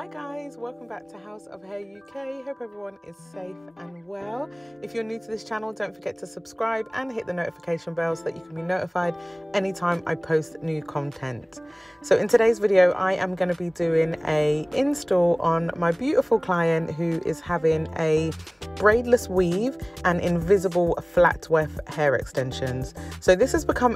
Hi guys, welcome back to House of Hair UK. Hope everyone is safe and well. If you're new to this channel, don't forget to subscribe and hit the notification bell so that you can be notified anytime I post new content. So in today's video, I am going to be doing a install on my beautiful client who is having a braidless weave and invisible flat weft hair extensions. So this has become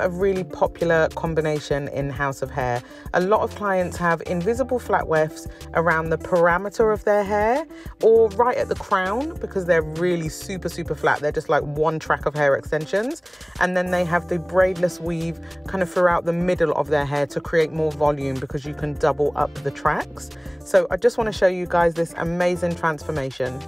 a really popular combination in House of Hair. A lot of clients have invisible flat wefts around the parameter of their hair or right at the crown because they're really super, super flat. They're just like one track of hair extensions. And then they have the braidless weave kind of throughout the middle of their hair to create more volume because you can double up the tracks. So I just want to show you guys this amazing transformation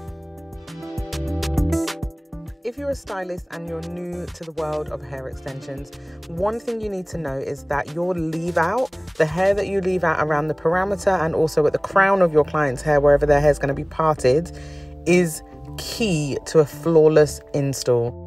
if you're a stylist and you're new to the world of hair extensions, one thing you need to know is that your leave out, the hair that you leave out around the parameter and also at the crown of your client's hair, wherever their hair is going to be parted, is key to a flawless install.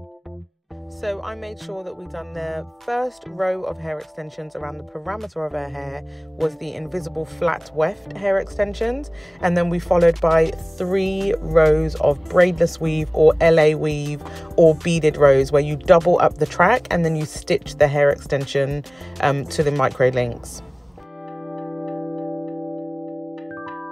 So I made sure that we done the first row of hair extensions around the parameter of her hair was the invisible flat weft hair extensions. And then we followed by three rows of braidless weave or LA weave or beaded rows where you double up the track and then you stitch the hair extension um, to the micro links.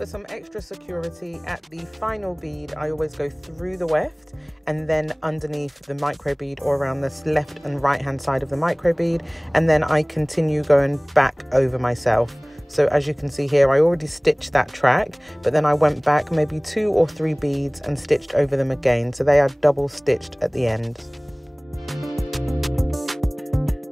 For some extra security at the final bead, I always go through the weft and then underneath the micro bead or around this left and right hand side of the micro bead. And then I continue going back over myself. So as you can see here, I already stitched that track, but then I went back maybe two or three beads and stitched over them again. So they are double stitched at the end.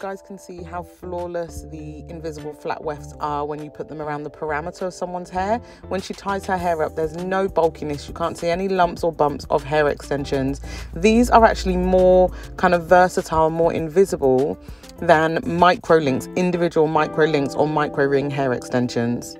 Guys can see how flawless the invisible flat wefts are when you put them around the parameter of someone's hair. When she ties her hair up, there's no bulkiness. You can't see any lumps or bumps of hair extensions. These are actually more kind of versatile, more invisible than micro links, individual micro links or micro ring hair extensions.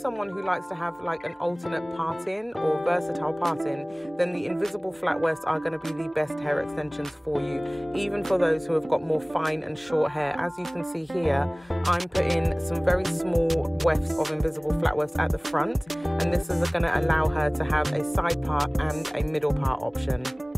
Someone who likes to have like an alternate parting or versatile parting, then the invisible flat wefts are going to be the best hair extensions for you, even for those who have got more fine and short hair. As you can see here, I'm putting some very small wefts of invisible flat wefts at the front, and this is going to allow her to have a side part and a middle part option.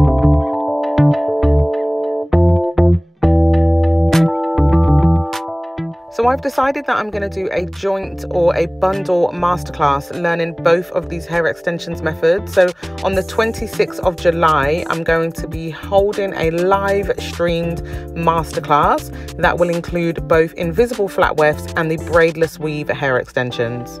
I've decided that I'm going to do a joint or a bundle masterclass learning both of these hair extensions methods. So on the 26th of July, I'm going to be holding a live streamed masterclass that will include both invisible flat wefts and the braidless weave hair extensions.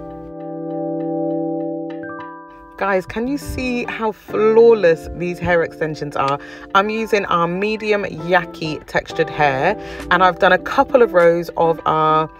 Guys, can you see how flawless these hair extensions are? I'm using our medium yaki textured hair and I've done a couple of rows of our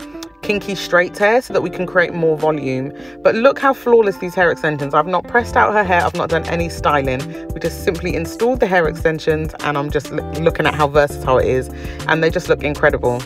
kinky straight hair so that we can create more volume. But look how flawless these hair extensions. I've not pressed out her hair. I've not done any styling. We just simply installed the hair extensions and I'm just looking at how versatile it is and they just look incredible.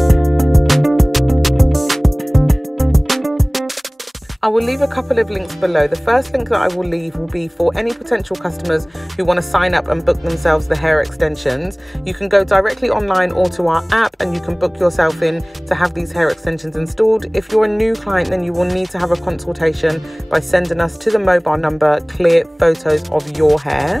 I will leave a couple of links below. The first link that I will leave will be for any potential customers who want to sign up and book themselves the hair extensions. You can go directly online or to our app and you can book yourself in to have these hair extensions installed. If you're a new client, then you will need to have a consultation by sending us to the mobile number clear photos of your hair.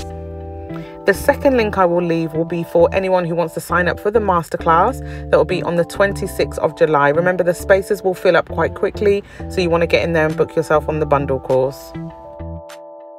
The second link I will leave will be for anyone who wants to sign up for the masterclass that will be on the 26th of July. Remember, the spaces will fill up quite quickly, so you want to get in there and book yourself on the bundle course.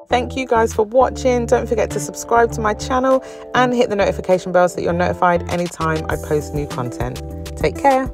Thank you guys for watching. Don't forget to subscribe to my channel and hit the notification bell so that you're notified anytime I post new content. Take care.